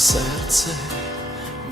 серце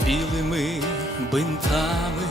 білими бинтами,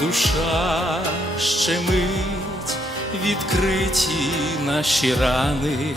душа щемить, відкриті наші рани,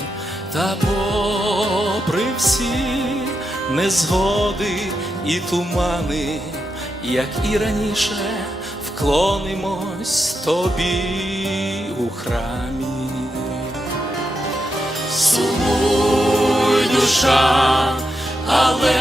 та попри всі незгоди і тумани, як і раніше, вклонимось тобі у храмі. Сумуй душа, але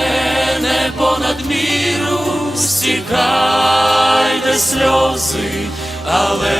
не понад міру стікайте сльози, але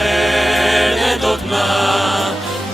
не до дна,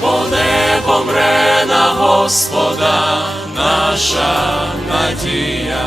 бо не помре на Господа наша надія.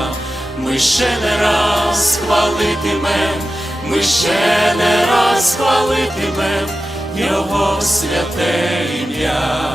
Ми ще не раз хвалитимем, ми ще не раз хвалитимем Його святе ім'я.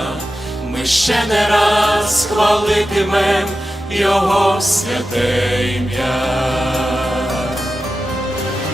Ми ще не раз хвалитимем Його святе ім'я.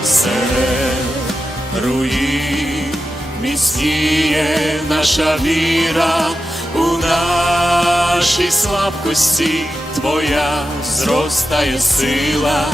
Серед руїн міцніє наша віра у нашій слабкості Твоя зростає сила,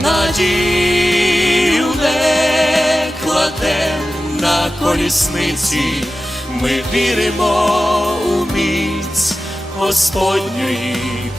надію не кладем на колісниці, ми віримо у міць Господньої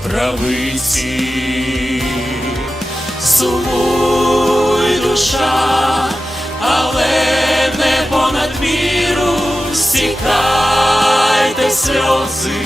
правиці. Сумуй душа, але не понад міру стікайте сльози,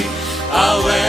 але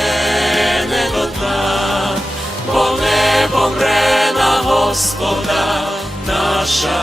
не до дна, бо не помре на Господа наша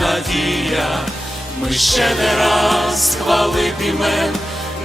надія. Ми ще не раз хвалитимем,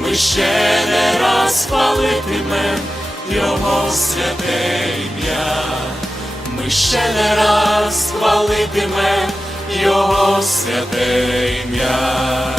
ми ще не раз хвалитимем Його святе ім'я. Ми ще не раз хвалитимем Його святе ім'я.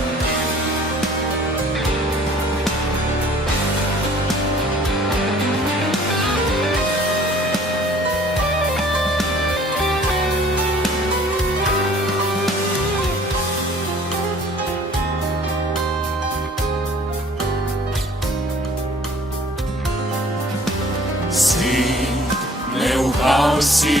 У хаосі,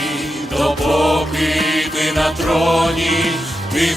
допоки ти на троні, ти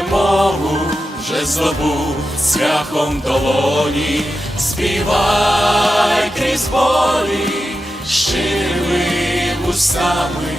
перемогу вже здобув цвяхом долоні, співай крізь болі, щирими устами,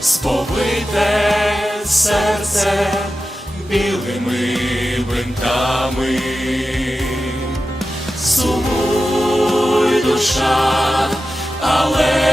сповите серце білими бинтами. Сумуй душа, але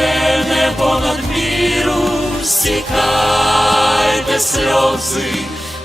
не понад міру стікайте сльози,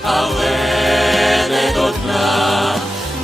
але не до дна,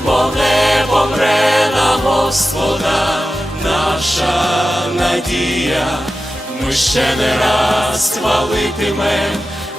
бо не помре на Господа наша надія. Ми ще не раз хвалитимем,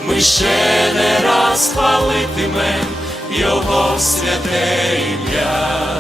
ми ще не раз хвалитимем Його святе ім'я.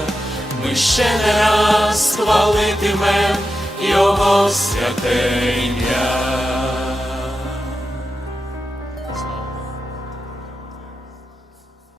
Ми ще не раз хвалитимем Його святе ім'я.